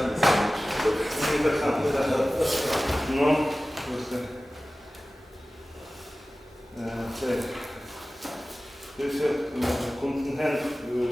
останнє. Мені так само. так. Ну, ось це. Е, Це. Тобто е, контингент е,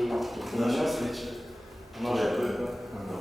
Наша слідча. наша Е, ну,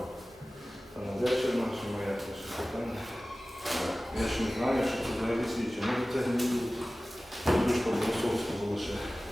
Там дальше наша моя теж питання. Я ще не знаю, що це взагалі слідчі. Ну, це дружка Борисовського лише. а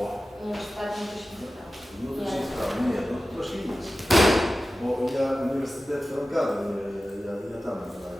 O. Nie ostatnio to się wydało. No nie, no to troszkę inaczej. Bo ja uniwersytet Frankada, nie, ja, ja tam byłem.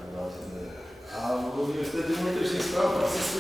A w uniwersytecie no, też nie sprawa, pracy z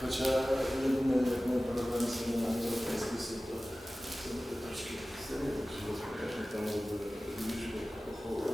Хоча, я думаю, як ми перевернемося на європейський суд, то це буде трошки сильніше. Конечно, там буде більш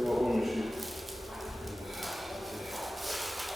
вагоміші.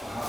Ага.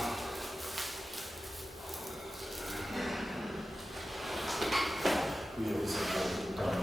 Там,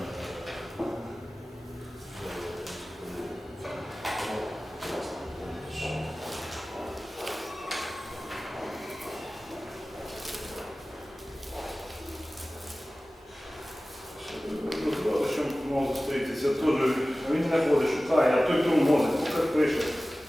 Ну, що може стоїтися, теж він не ходить, шукає, а той може, поки пише.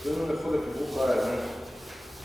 Той не ходить, шукає.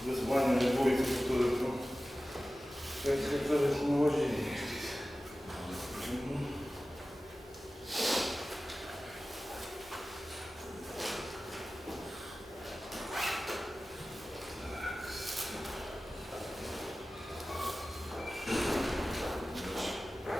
Визвання не боїться, хто теж там. Як це теж не може.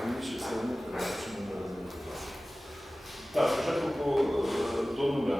Більше все одно, якщо ми не розуміємо. Так, спочатку е, до нуля.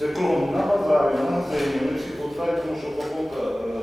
це кругом на базарі, на магазині, вони всі повертають, тому що упаковка е,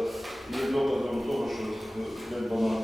є доказом того, що придбана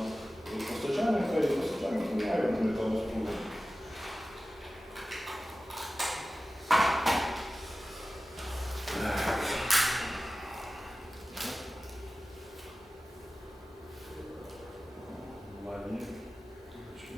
постачальника і постачальник міняє на металу спругу. Ладно.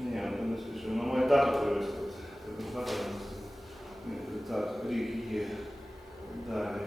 Ні, ну, не спішно. Воно має перевести. Так, рік є. the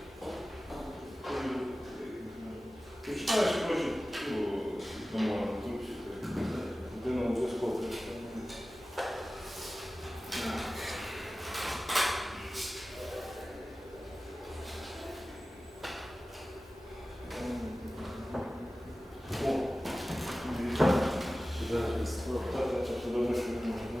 Так, так, добре, що не можна.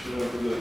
Що я туди?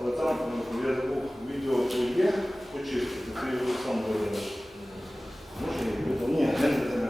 Але там, я забув, відео то є, почистити, ти його сам виявиш. Може я відео? Ні, не для тебе.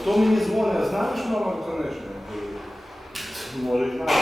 Хто мені дзвонить, знаєш номер конечного? Може, знає.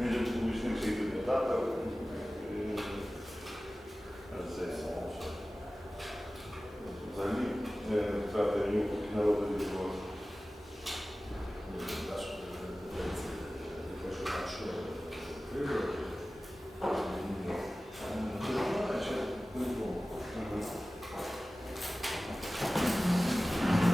Він же помічник всіх депутатів. Взагалі, Петр Юрій народний депутат.